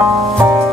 Música